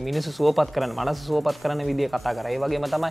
මිනිසු සුවපත් කරන මනස සුවපත් කරන විදිිය කතා කර. ඒ වගේම තමයි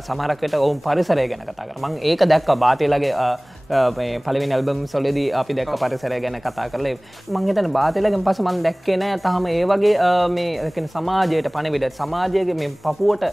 සමහරක්වට ඔවුන් පරිසරය ගැන කතා කර. මං ඒක දැක්ක. බාතලගේ පලවි ඇල්බම් සොලදී අපි දැක්ක පරිසරය ගැන කතා කරලේ. මංහිතන බාතලගෙන් පස මන් දැක්කෙන තහම ඒ වගේ මේ සමාජයට පණවිඩ සමාජයගේ මේ පපුුවට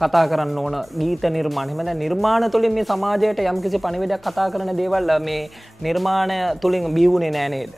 කතා කරන්න ඕන ගීත නිර්මාණ. මෙද නිර්මාණ තුළින් මේ සමාජයට යම්කිසි පණවිඩක් කතා කරන දේවල් මේ නිර්මාණය තුළින් බිහුණේ නෑනේද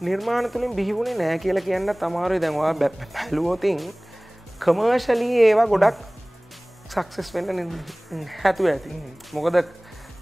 නිර්මාණ තුළින් බිහිවුණේ නෑ කියලා කියන්න තමාරු දැන්වා බැලුවෝතින් කමර්ශලී ඒවා ගොඩක් සක්සෙස් වෙන්න හැතු ඇති. මොකද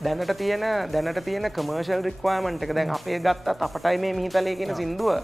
දැනට තියෙන දැනට තියෙන කමර්ශල් රික්වාමන්ට එක දැන් අපේ ගත්තත් අපටයි මේ මිහිතලය කියෙන සිින්දුව.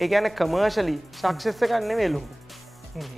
ඒ ගැන කමර්ශලි ශක්ෂෙස්ස කන්න වෙලු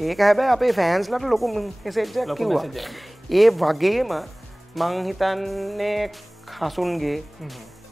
ඒක හැබැයි අපේ ෆෑන්ස්ලට ලොකු මෙසෙජ්ජක් කිව්වා. ඒ වගේම මංහිතන්නේ හසුන්ගේ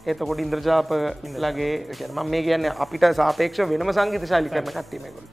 එතකොට ඉන්ද්‍රජාප ඉඳලගේ ම මේ කියන්න අපිට සාපේක්ෂ වෙනම සංගීත ශාලි කරන. කට්ටීමකුල්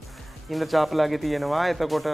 ඉන්ද්‍රචාපලාගේ තියෙනවා. එතකොට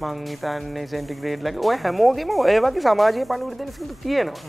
මංහිතන්නේ සෙන්ටිග්‍රේඩ් ලගේ ඔය හැමෝගේම ඔය වගේ සමාජය පණුවිදන සිදු තියෙනවා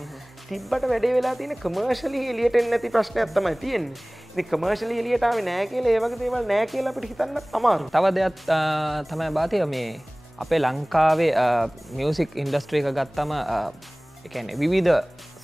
තිබ්බට වැඩේ වෙලා තියෙන කමර්ශලි එලියට නැති ප්‍රශ්න ඇත්තමයි තියෙන්නේ. කමර්ශලි එලියටාව නෑ කියල ඒවගේ දේවල් නෑ කියලා අපිට හිතන්න අමාරු තව දෙයක් තමයි බාතය මේ අපේ ලංකාවේ මියසික් ඉන්ඩස්ට්‍රීක ගත්තම එකන විවිධ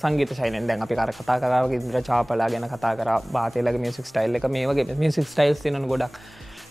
සංගීත ශයිලෙන් දැන් අපි කර කතා කරාව ඉන්ද්‍ර චාපලා ගැන කතා කර බාතයලගේ මියසික් ස්ටයිල් එක මේ වගේ මියසික් ස්ටයිල් තින ගොඩක්.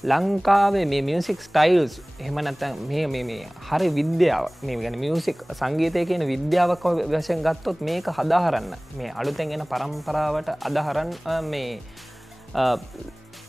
ලංකාවේ මේ මියසික් ස්ටයිල්ස් එහෙම නැත මේ මේ මේ හරි විද්‍යාව මේ ගැන මියසික් සංගීතය කියන විද්‍යාවක් වශයෙන් ගත්තොත් මේක හදාහරන්න. මේ අලුතැන්ගෙන පරම්පරාවට අදහරන් මේ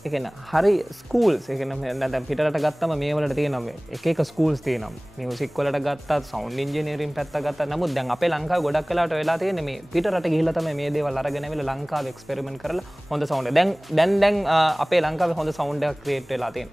එකන හරි ස්කූල් එකන නැ පිටට ගත්තම මේවලට තියනම් එක ස්කූල්ස් තියනම් මියසික්වලට ගත්ත සෞන් ඉජනීරින් පැත්ත ගත් නමුත් දැන් අපේ ලංකා ගොඩක් කලාට වෙලා තියෙන මේ පිටට ගිලතම මේ දේවල් අරගෙනවෙල ලංකාව එක්ස්පෙරිමෙන්ට කරල හොඳ සෞන්ඩ දැන් දැන් දැන් අපේ ලංකාව හොඳ සෞන්ඩ ක්‍රේට් වෙලා තියෙන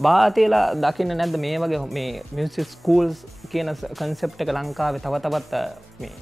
බාතේලා දකින්න නැද්ද මේ වගේ මේ මියසික් ස්කූල්ස් කියන කන්සෙප්ට එක ලංකාවේ තව තවත් මේ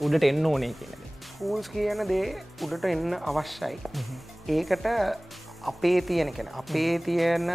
උඩට එන්න ඕනේ කියනද ස්කූල්ස් කියන දේ උඩට එන්න අවශ්‍යයි. ඒකට අපේ තියෙන කෙන. අපේ තියෙන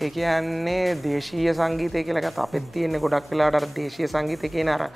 එකයන්නේ දේශීය සංගීතය කියලගත් අපත් තියෙන්නේ ගොඩක් වෙලාට දේශය සංගීත කියන අර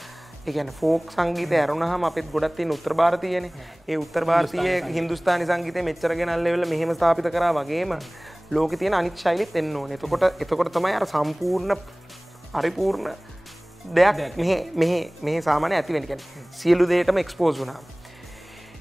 එකන ෆෝක් සංගීත ඇරුණහම අපත් ගොඩත් තියෙන උත්තර භාරතියන ඒ උත්තර භාරතිය හින්දුස්ථානි සංගීතය. මෙච්චරගෙනල්ලවෙල මෙහෙම ස්ථාපිත කර වගේම ලෝක තියෙන අනිත් ශෛලිත් එන්න ඕන. එතකොට එතකොට තමයි අර සම්පූර්ණ පරිපූර්ණ දෙයක් මෙහ මේ සාමානය ඇතිවෙනිකැන සියලු දේටම එක්ස්පෝස් වුනා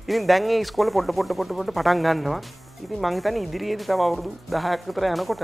ඉතින් දැන්ගේ ස්කෝල පොඩ පොට පොට පොට පටන් ගන්නවා ඉති මංහිතන ඉදිරියේදි තව අවුරුදු දහයක්තර යනකොට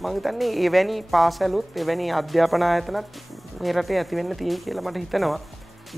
මංහිතන්නේ එවැනි පාසැලුත් එවැනි අධ්‍යාපන ආයතනත් මේ රටේ ඇතිවෙන්න තිය කියලා මට හිතනවා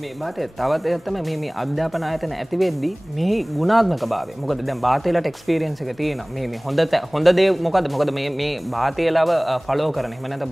මේ බාතය තවත් එත්තම මේ අධ්‍යාපන ආයතන ඇතිවෙද්දි මේ ගුණාත්මක භාව මොකද දැ බාතලට එක්ස්පිරියන්ස එක තියෙන මේ හොඳ හොඳ දේ මොකද මොකද මේ බාතයලාව ෆලෝ කරන එමනත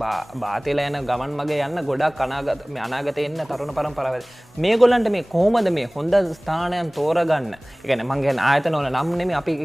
බාතල යන ගමන් මගේ යන්න ගොඩක් අනාගත මේ අනාගත එන්න තරුණ පරම් පරව මේ ගොල්ලන්ට මේ කෝමද මේ හොඳ ස්ථානයන් තෝරගන්න? එකන මගේ ආයතන ඕන නම් නෙම අපි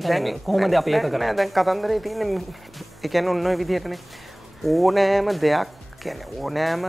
කොහොමද අප ඒක කරන දැන් කතන්දරේ තියෙන එකැන ඔන්න විදිහටන. ඕනෑම දෙයක් කැන ඕනෑම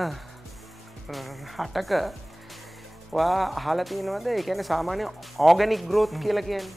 හටක අහල තියෙනවද? එකන සාමානය ඕගනික් ග්‍රෝත් කියලා කියන්න.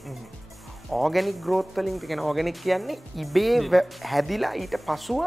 ඕගනික් ග්‍රෝත්වලින් තිෙන ඕගනික් කියන්නේ ඉබේ හැදිලා ඊට පසුව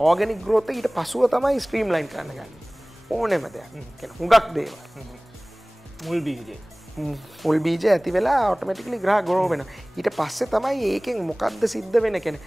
ඕගනික් ග්‍රෝත ඊට පසුව තමයි ස්ත්‍රීම් ලයින් කරන්න ගන්න. ඕනෙම දෙයක්. හුඟක් දේව මුල් බීජය මුල් බීජ ඇති වෙලා ඔටමටිකලි ග්‍රහ ගොරෝ වෙන ඊට පස්සේ තමයි ඒකෙන් මොකක්ද සිද්ධ වෙන කෙන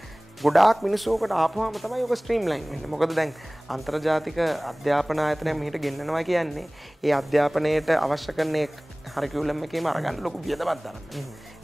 ගොඩාක් මිනිස්සෝකට ආපුහම තමයි යක ස්ත්‍රීම් ලයින් මොකද දැන් අන්තර්ජාතික අධ්‍යාපන ආයතනය මෙහිට ගෙන්න්නවා කියන්නේ ඒ අධ්‍යාපනයට අවශ්‍ය කරන්නේ හරිකිවුලම එකම අරගන්න ලොකු වියදමත් දරන්න.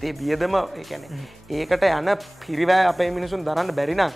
ඒ බියදම එකැන ඒකට යන පිරිවෑ අපේ මිනිසුන් දරන්න බැරිනම්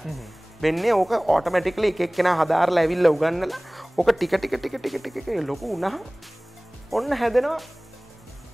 වෙන්නේ ඕක ඕටමටිකලි එකක් කෙන හදාරල ඇවිල්ල උගන්නලා ඕක ටික ටික ටික ටික ටික ලොකු උනහ ඔන්න හැදෙනවා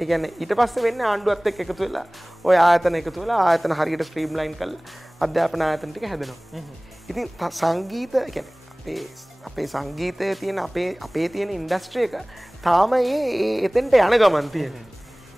එකන ඊට පස්ස වෙන්න ආණ්ඩුවත් එක් එකතු වෙලා ඔය ආතන එකතු වෙලා ආතන හරියට ස්ත්‍රීම් ලයින් කල්ල අධ්‍යාපන ආතනටික හැදෙනවා. ඉතින් සංගීත එකන අපේ අපේ සංගීතය තියෙන අපේ අපේ තියෙන ඉන්ඩස්ට්‍රිය එක තාම ඒ එතෙන්ට යන ගමන් තියෙන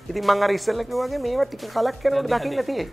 ඉතින් මං අර ඉස්සල්ලක වගේ මේවා ටික කලක් කෙනට දකින්න තිය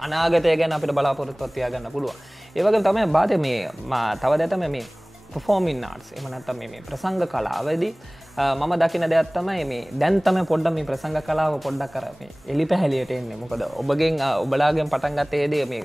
අනාගතය ගැන අපිට බලාපොරොත්වත්තියා ගන්න පුළුව ඒවගේ තමයි බාධ මේ තව දැතම මේ පොෆෝමින් ආර්ස් එමනත්තම මේ ප්‍රසංග කලාවදී මම දකින දෙයක් තමයි මේ දැන්තම පොඩ්ඩ මේ ප්‍රසංග කලාව පොඩ්ඩක් කරම එලි පැහැලියට එන්නේ. මොකද ඔබගෙන් ඔබලාගෙන් පටන්ගත්තේදේ මේ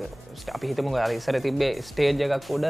අපි හිතමු ඉස්සර තිබේ ස්ටේජ් එකක් උඩ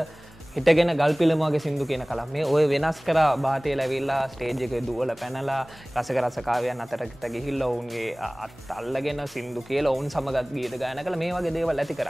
හිටගෙන ගල්පිලමගේ සිදු කියන කලා මේ ඔය වෙනස් කර බාතය ලැවිල්ලා ස්ටේජ් එක දුවල පැනලා රසක රසකාවයන් අතරට ගිහිල්ල ඔවුන්ගේ අත් අල්ලගෙන සිින්දු කියලා ඔවුන් සමගත් ගීත ගාන කළ. මේ වගේ දේවල් ඇති කර.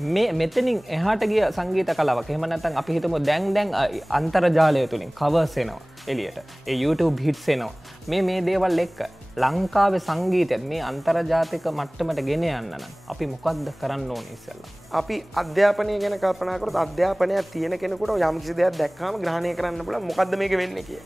මේ මෙතනින් එහාට ගිය සංගීත කලාවක්. එහෙම නැත්නම් අපි හිතමු දැන් දැන් අන්තර්ජාලය තුලින් කවර්ස් එනවා එළියට. ඒ YouTube එනවා. මේ මේ දේවල් එක්ක ලංකාවේ සංගීතයත් මේ අන්තර්ජාතික මට්ටමට ගෙන යන්න නම් අපි මොකක්ද කරන්න ඕන ඉස්සල්ලා? අපි අධ්‍යාපනය ගැන කල්පනාකරත් අධ්‍යාපනයක් තියෙන කෙනෙකුට යම් කිසි දෙයක් දැක්කාම ග්‍රහණය කරන්න බල මොකක්ද මේක වෙන්න කිය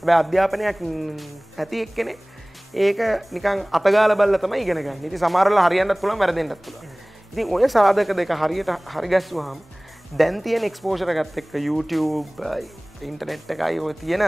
හැබැ අධ්‍යාපනයක් ඇති එක්කෙනෙ ඒක නිකන් අතගාල බල්ල තමයි ඉගෙනගන්න ඉති සමාරල හරියන්නත් තුළ වැරදෙන්ටත් තුළ ඉතින් ඔය සාධක දෙක හරියට හරිගැස්වහම දැන් තියෙන එක්ස්පෝෂර ගත් එක්ක YouTube ඉන්ටනෙට් එකයි ඔය තියෙන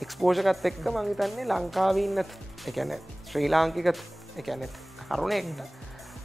එක්ස්පෝෂකත් එක්ක මංහිතන්නේ ලංකාවන්න එකන ශ්‍රී ලාංකිකත් එකනෙත් හරුණෙක්ට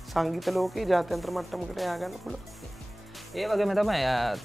සංගීත ලෝකයේ ජාත්‍යන්ත්‍ර මට්ටමකට යාගන්න පුළ ඒ වගේම තමයි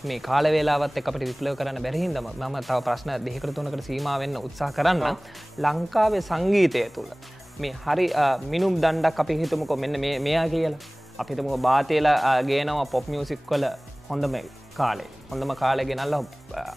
මේ කාල වේලාවත් අපට විප්ලව කරන්න බැරිහින්දම මම තව ප්‍රශ්න දෙකරතුනකට සීමාවෙන්න උත්සා කරන්න ලංකාවේ සංගීතය තුළ මේ හරි මිනුම් දණ්ඩක් අපි හිතමුකො මෙන්න මෙයා කියලා අපිතම බාතේලා ගේනවා පොප් මියසික් කොල හොඳම කාලේ. හොඳම කාලෙ ගෙනල්ල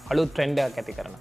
අලුත් ට්‍රෙන්ඩයක් ඇති කරන.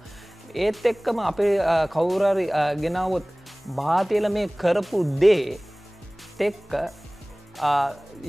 ඒත් එක්කම අපේ කවුරරි ගෙනවොත් බාතේල මේ කරපු දේ තෙක්ක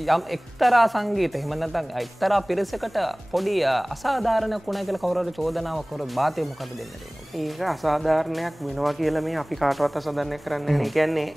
යම් එක්තරා සංගීත හෙමනතන් එක්තරා පිරිසකට පොඩි අසාධාරණ කුණ කල කවරට චෝදනාව කොර බාතය මොකද දෙන්න ඒක අසාධාරණයක් වෙනවා කියල මේ අපි කාටවත් අසධරණය කරන්න කියන්නේ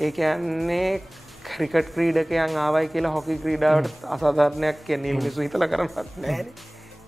ඒකන්නේ ක්‍රිකට් ක්‍රීඩකයන් ආවයි කියලා හොකි ක්‍රීඩාවට අසාධාරණයක් කියන්නේ මිනිසු හිතල කරන්නත් නෑන.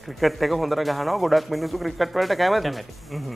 ක්‍රිකට් එක හොඳර ගහන ගොඩක් මිනිසු ක්‍රිකට් වලට කැමති.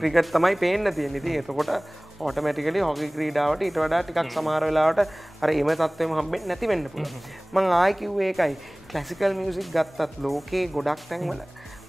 ක්‍රිකට් තමයි පේන්න තියෙන ඉති එතකොට ඕටමටිකලි හොකි ක්‍රීඩාවට ඉට වඩා ටිකක් සමාර වෙලාවට අර එම තත්වම හම්බෙන් නැති වෙන්න පුළ මං ආයකිව්වේ එකයි කලසිකල් මියසික් ගත්තත් ලෝකයේ ගොඩක් තැන්වල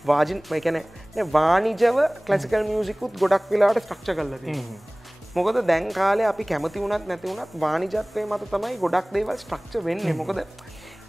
වාජින් මැකැන වානිජව කලසිකල් මියසිකුත් ගොඩක් වෙලාට ස්ට්‍රක්ෂ කල්ලද මොකද දැන් කාලේ අපි කැමති වුණත් නැති වුණත් වානිජත්වය මත තමයි ගොඩක් දේවල් ස්ට්‍රක්ෂ වෙන්න. මොකද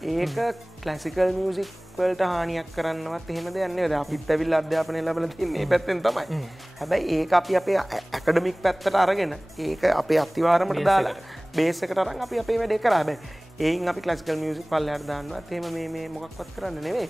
ඒක කලසිකල් මියසික් වලට හානියක් කරන්නවත් එහෙම දෙයන්නේ ද අපිත් ඇවිල් අධ්‍යාපනය ලබල තින්නේ පැත්තෙන් තමයි. හැබැයි ඒක අපි අපේ ඇකඩමික් පැත්තට අරගෙන ඒක අපේ අත්තිවාරමට දාලා බේසකට අරන් අපි අපේ වැඩේ කරා. බෑ ඒන් අපි කලසිකල් මියසික් පල්ලයට දාන්නවත් එහෙම මේ මොකක්වත් කරන්න නෙවේ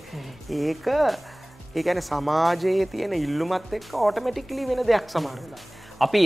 ඒක ඒකැන සමාජයේ තියෙන ඉල්ලුමත් එක්ක ඕටමටික්ලි වෙන දෙයක් සමාරලා අපි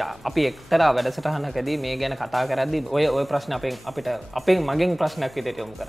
අපි එක්තර වැඩසටහනකදී මේ ගැන කතා කරදදි ඔය ඔය ප්‍රශ්න අපෙන් අපිට අපෙන් මගෙන් ප්‍රශ්නයක් විතට යොමු කර.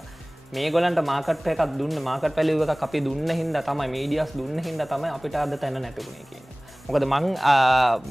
මේ ගොලන්ට මාකට එකක් දුන්න මාකට පැලිව එක අපි දුන්න හින්ද තමයි මීඩියස් දුන්න හින්ද තමයි අපිට අද තැන නැතිබුණේ කියන මොකද මං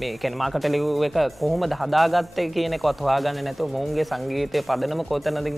මේකැන මාකට ලිව් එක කොහොමද හදාගත්තේ කියන කොත් හොයාගන්න නැතු මොන්ගේ සංගීතය පදනම කොතනද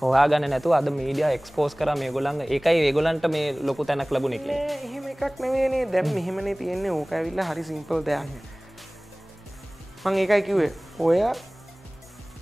හොයාගන්න නැතු අද මීඩිය එක්ස්පෝස් කර මේ ගොලන් එකයි ඒගොලන්ට මේ ලොකු තැනක් ලබුණ එක එහෙම එකක් නෙවේනේ දැම් මෙහෙමනේ තියෙන්නේ. ඕකඇවිල්ල හරි සිම්පල් දෙයක් මං ඒකයි කිවේ ඔය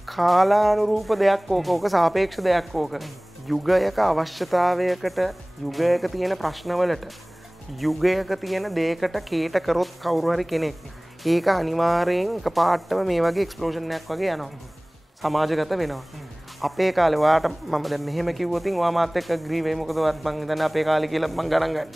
කාලානුරූප දෙයක් ඕක ඕක සාපේක්ෂ දෙයක් ඕක. යුගයක අවශ්‍යතාවයකට යුගයක තියෙන ප්‍රශ්නවලට යුගයක තියෙන දේකට කේට කරොත් කවුරුහරි කෙනෙක්. ඒක අනිවාරයෙන් එක පාට්ටම මේ වගේ එක්ස්පලෝෂණයක් වගේ යනවා. සමාජගත වෙනවා. අපේ කාලවාට මම ද මෙහෙම කිවතින් වාමාතක ග්‍රීවේ මොකදවත් බං දන්න අපේ කාලි කියල මං ගණගන්න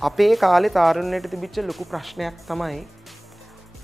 අපේ කාලෙ තාරුණයට තිබිච්ච ලොකු ප්‍රශ්නයක් තමයි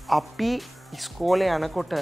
අපි ඉස්කෝලය යනකොට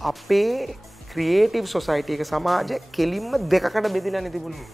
අපේ ක්‍රියේටව් සොසයිට එක සමාජ කෙලින්ම දෙකකට බෙදිලා නැතිබුණු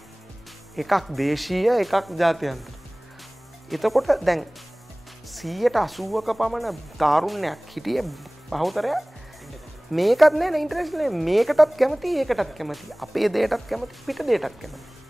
එකක් දේශීය එකක් ජාතියන්තර. එතකොට දැන් සීයට අසුවක පමණ තාරුණයක් හිටිය බහුතරය මේකත් නෑ ඉන්ට්‍රස්ලේ මේකටත් කැමති ඒකටත් කැමති. අපේ දේටත් කැමති පිට දේටත් කැමති.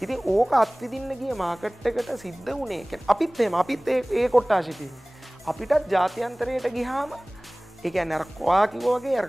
ඉති ඕක අත්විදින්න ගිය මාකට්ටකට සිද්ධ වනේ අපිත් එම අපිත් ඒ කොට්ටා සිටි අපිටත් ජාතියන්තරයට ගිහාම එක නැර කවා කිවෝගේ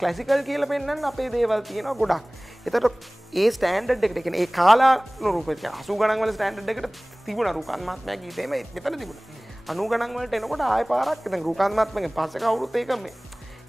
කලසිකල් කියල පෙන්න්න අපේ දේවල් තියෙන ගොඩක්. එතට ඒ ස්ටන්ඩ් එකට එකන ඒ කාලා නොරූපක අසු ගනන්වල ස්ටන්ඩ් එකට තිබුණ. රුකන්මාත්මය ගීතේම මෙතන තිබුණ. අනු ගනන්වලට එනකොට ආය පාරක් එත රුකන්මාත්මක පස කවුරුත් ඒකම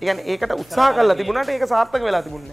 ඒගන ඒකට උත්සා කල්ල තිබුණට ඒක සාර්ථක වෙලා තිබුණ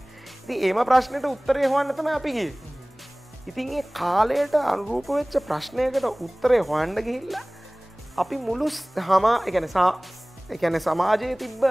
ති ඒම ප්‍රශ්නයට උත්තරය හොන්නතම අපිගේ ඉතින් ඒ කාලයට අනුරූප වෙච්ච ප්‍රශ්නයකට උත්තරය හොන්ඩ ගිහිල්ලා අපි මුළු හමා එකන එකැන සමාජයේ තිබ්බ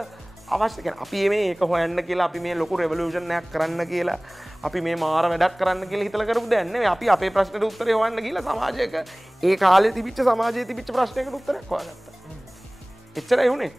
අවශ්‍යක අපි මේ ඒක හොයන්න කියලා අපි මේ ලොකු රෙවලූෂණයක් කරන්න කියලා අපි මේ මාර වැඩක් කරන්න කියලා හිතල කරු දැන්න අපි අපේ ප්‍රශ්නයට උත්තර හොයන්න කියලා සමාජයක ඒ කාලෙ තිබිච්ච සමාජය තිබිච්ච ප්‍රශ්නයකට උත්තර හොගත්ත එච්චර එවුණේ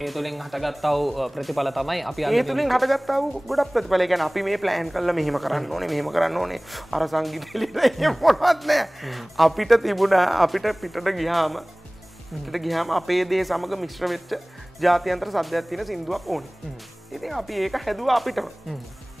ඒ තුළින් හටගත්තාව ප්‍රතිඵල තමයි අපි ඒ තුළින් හටගත්තාව ගොඩක් ප්‍රතිඵල. ගැන අපි මේ ප්ලෑන් කල්ල මෙහෙම කරන්න ඕනේ මෙහෙම කරන්න ඕනේ. අර සංගීතලිට මොනවත්නය අපිට තිබුණ අපිට පිටට ගියාම පිට ගිහාම අපේ දේ සමඟ මිශ්‍ර වෙච්ච ජාතියන්ත්‍ර සද්‍යයක් තියෙන සිින්දුවක් ඕන. ඉතින් අපි ඒක හැදුව අපිටම.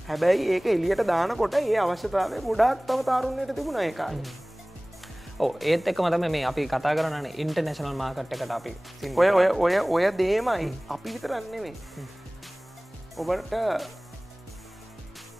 හැබැයි ඒක එලියට දානකොට ඒ අවශ්‍යතාවය ගොඩාත් තව තාරුණයට තිබුණ ඒකාල ඕ ඒත් එක මතම මේ අපි කතා කරන ඉන්ටර්නශනල් මාකට් එකට අපි ඔය ඔය ඔය ඔය දේමයි අපි විතරන්නෙමේ ඔබට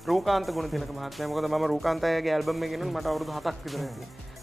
රූකාන්ත ගුණ තිලක මහත්මය. මොකද ම රූකාන්තයගේ ඇල්බම ගෙන මට අවුදු හතක් විතර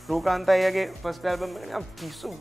රූකාන්තයගේ පස් ඇල්බම පිස්සු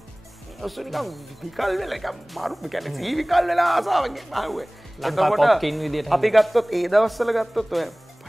ඔස්සු නිකම් විකල් වෙල එක මරු කැන සීවිකල් වෙලා ආසාාවගේ මහුවේ. ලංකාපොක්කින් අපි ගත්තොත් ඒ දවස්සල ගත්තොත් ඔය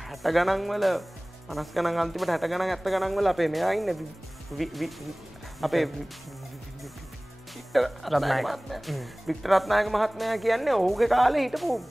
හැට ගණන් වල මනස් ගන අන්තිමට හැට ගන ඇත්ත ගණන් වල අපේ මෙයාඉන්න අපේ වික්ටරත්නායක මහත්මයා. කියන්නේ ඔහුගේ කාලේ හිටපු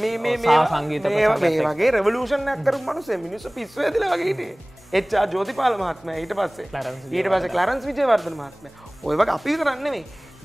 මේ මේ මේ සංගීත මේ වගේ රෙවලූෂන් ඇකර මනුසේ මිනිස පිස්ව ඇතිල වගේ හිටේ එච්චා ජෝතිපාල මහත්ම ඊට පස්සේ. ඊට පස කලරන්ස් විජයවර්ධන මහත්ම ඔයව අපි කරන්න මේ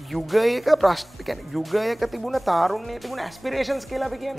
යුගයක ප්‍රශ්කැන යුගයක තිබුණ තාරුණය තිබුණ ඇස්පිරේෂන්ස් කියලාප කියන්න.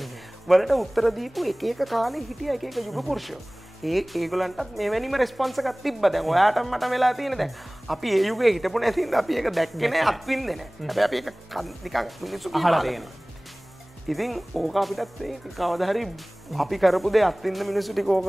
වලට උත්තරදීපු එක කාලේ හිටිය එක යුග පුරුෂෝ ඒ ඒගලන්ටත් මෙවැනිම රෙස්පොන්සකත් තිබ්බද ඔයාට මට වෙලා තියෙන දැ අපි ඒ යුගේ හිටපු නැතින් අපි එක දැක්කෙන අත්වින් දෙන හැබැ අප එක කන්දිකක් මිනිස්සු හලදයෙන ඉතින් ඕක අපිටත් ඒ කවදහරි අපි කරපුද අත්තින්න මිනිසුටි කෝක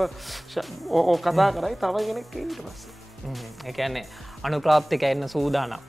ඕ කතා කරයි තව ගෙනෙක් ඊට පස්ස. එකන්නේ අනුප්‍රාප්තික එන්න සූදානම්.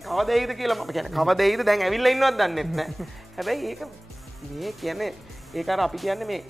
කවදේද කියලා ම කියන කවදේද දැන් ඇවිල්ල ඉන්නවත් දන්නෙත්න හැබැයි ඒක මේ කියන ඒකර අපි කියන්න මේ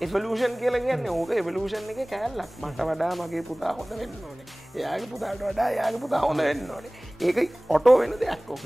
එවලූෂන් කියල කියන්න ඕක එවලූෂන් එක කෑල්ලක්. මට වඩා මගේ පුතා හොඳ වෙන්න ඕනේ. එයාගේ පුතාට වඩා යාගේ පුතා හොඳ වෙන්න ඕනේ. ඒක ඔටෝ වෙන දෙයක් ඕක.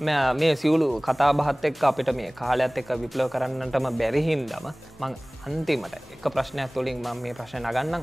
මෙ- මේ සිවුලු කතා බහත් එක්ක අපිට මේ කාලයත් එක්ක විප්ලව කරන්නටම බැරිහින්දම මං අන්තිමට එක ප්‍රශ්නයක් තුළින් මම මේ ප්‍රශ්න නගන්නම්.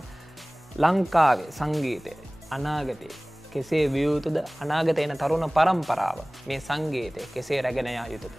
ලංකාවේ සංගීතය අනාගතය කෙසේ වියයුතුද අනාගත එන තරුණ පරම්පරාව මේ සංගීතය කෙසේ රැගෙනයා යුතුද?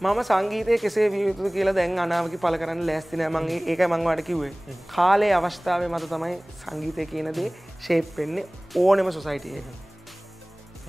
මම සංගීතය කෙසේ වියයුතු කියලා දැන් අනාවකි පල කරන්න ලැස්තින මගේ ඒක මංවාට කිව්වේ. කාලේ අවස්ථාව මත තමයි සංගීතය කියනදේ ශේප් වෙන්නේ ඕනෙම සොසයිටියක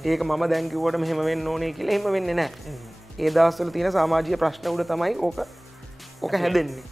ඒක මම දැංකිවට මෙහෙම වෙන්න ඕනේ කියලා එම වෙන්න නෑ. ඒ දවස්වල තියෙන සමාජය ප්‍රශ්න උඩ තමයි ඕක ඕක හැදෙන්නේ.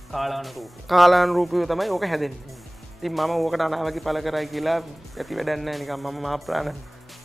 කාලාන් රූපය තමයි ඕක හැදෙන්නේ ති මම ඕකට අනාවකි පල කරයි කියලා ඇති වැඩන්න නිකම් මම මාප්‍රාණ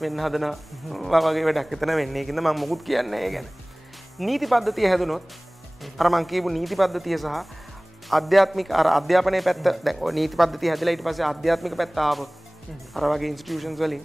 වෙන්න හදන වගේ වැඩක් එතන වෙන්නේ. එකද ම මුකුත් කියන්න ඒ ගැන. නීති පද්ධතිය හැදුනොත් අරමං කියපු නීති පද්ධතිය සහ අධ්‍යාත්මික අර අධ්‍යාපනය පැත්ත දැ නීති පද්ධති හැදලා ඉට පස අධ්‍යාත්මික පැත්තාවත් අර වගේ ඉන්ස්ටියෂන්ස් වලින්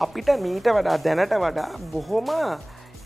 අපිට මීට වඩා දැනට වඩා බොහොම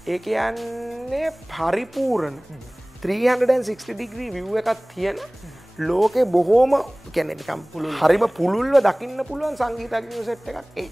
ඒ කියන්නේ පරිපූරණ 360 ඩිග්‍රී විව් එකක් තියෙන ලෝකෙ බොහෝම කැනෙකම් පුළුල්. හරිම පුළුල්ව දකින්න පුළුවන් සංගීතඥ සෙට් එකක් ඒ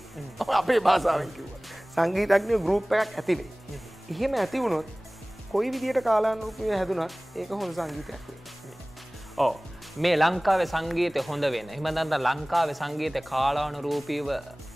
අපේ භාසාාවෙන් කිව්ව. සංගීතඥ ගරුප් එකක් ඇතිවේ එහෙම ඇති වුණොත් කොයි විදියට කාලානුරූපය හැදුනත් ඒක හොඳ සංගීතයක් ඕ මේ ලංකාවේ සංගීතය හොඳ වෙන. එමදන්ද ලංකාවේ සංගීත කාලානුරූපීව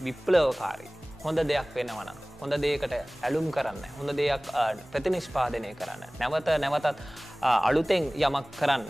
විප්ලවකාරී. හොඳ දෙයක් වෙනවන හොඳ දේකට ඇලුම් කරන්න හොඳ දෙයක් ප්‍රතිනිෂ්පාදනය කරන්න. නැවත නැවතත් අලුතෙන් යමක් කරන්න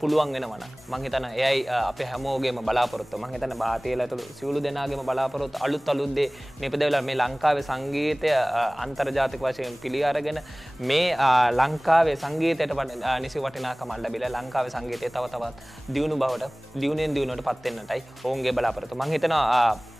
පුළුවන් වෙනවන මහිතන එයයි අප හැමෝගේම බලාපොරොත්තු. මහිතන භාතයල තුළ සියලු දෙනාගේම බලාපොරොත් අලුත් අලුද්දේ නිපදවෙලා මේ ලංකාවේ සංගීතය අ, අන්තර්ජාතික වශයෙන් පිළියාරගෙන මේ අ, ලංකාවේ සංගීතයට වට- අ, නිසි වටිනාකමල් ලැබිල ලංකාවේ සංගීතය තව තවත් දියුණු බවට දියුණෙන් දියුණට පත්වෙන්නටයි ඔවුන්ගේ බලාපොරොතු මහිතන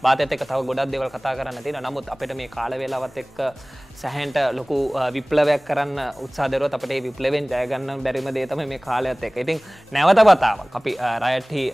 බාතත එක තව ගොඩක් දෙවල් කතා කරන්න තියෙන නමුත් අපිට මේ කාලවෙලාවත් එක්ක සැහන්ට ලොකු අ, විප්ලවයක් කරන්න උත්සාදරොත් අපට ඒ විප්ලවෙන් ජයගන්න බැරිම දේතම මේ කාලයත් එක ඉතින් නැවත වතාවක් අපි රයට්හි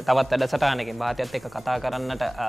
තවත් වැඩසටානකින් භාතයත් එක කතා කරන්නට අ,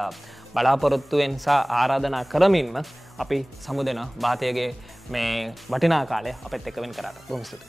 බලාපොරොත්තුවෙන් සා ආරාධනා කරමින්ම අපි සමුදෙන භාතයගේ මේ වටිනා කාලය අපත් එකවෙන් කරට බොම්ස්තුති